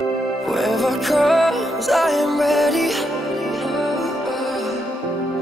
Whoever comes, I am ready.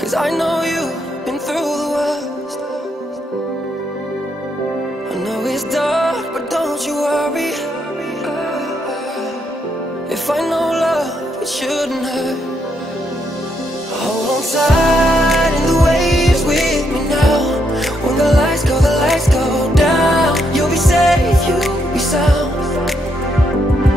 Cause I know you've been through the worst. I know it's dark, but don't you worry. If I know love, it shouldn't hurt. Hold on tight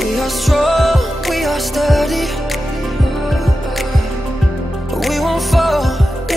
We are strong, we are sturdy. We won't fall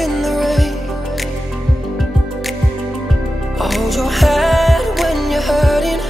in the rain. I'll hold your hand when you're hurting.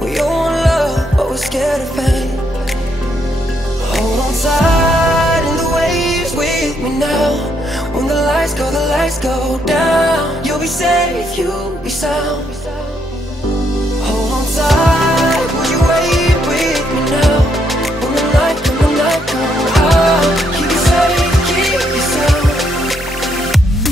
We all want love, but we're scared of pain. Hold on tight in the waves with me now. When the lights go, the lights go down. You'll be safe, you'll be sound.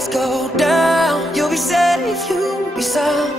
Lights go down. You'll be safe, you'll be sound.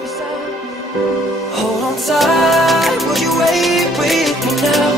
Hold on tight, will you wait with me now?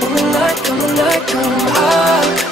When the night come, the night come, safe,